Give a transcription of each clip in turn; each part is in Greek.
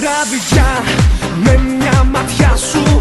καράβια με μια ματιά σου.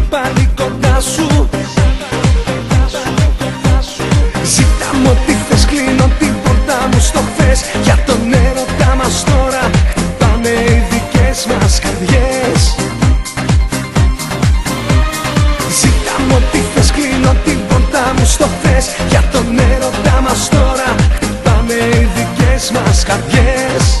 Όμως τώρα. Χτυπάνε οι δικές μας καρδιές.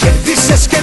Κέρδισες και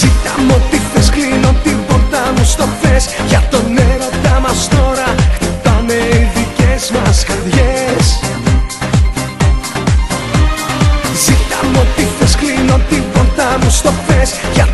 Ζήτα μου τι θες, κλείνω την πόρτα μου στο θες Για τον έρωτα μας τώρα χτυπάνε οι δικές μας καρδιές. Ζήτα μου τι θες, κλείνω την πόρτα μου στο θες Για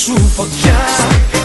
σου φωτιά.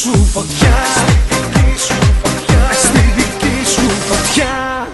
σου φωτιά. Στη δική σου φωτιά.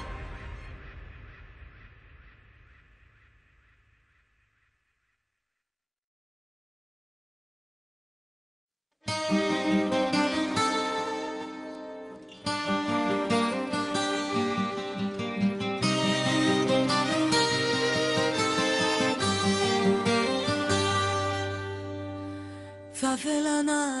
Θα θέλα να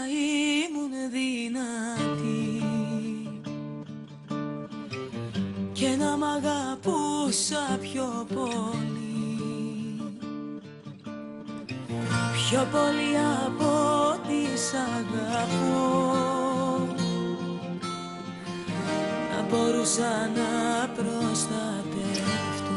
και να μ' αγαπούσα πιο πολύ. Πιο πολύ από ό,τι σ' αγαπώ. Να μπορούσα να προστατεύω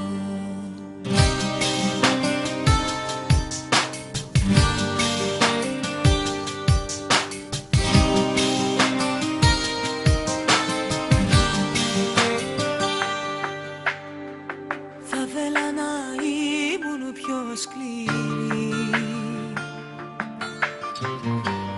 σκληρή.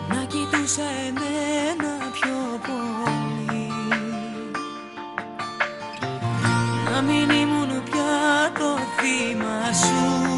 Να κοιτούσα εμένα πιο πολύ. Να μην ήμουν πια το θύμα σου.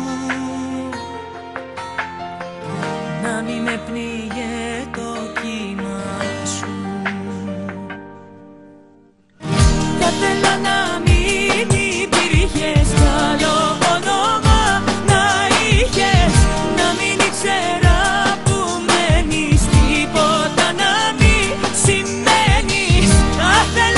Να μην με πνίγει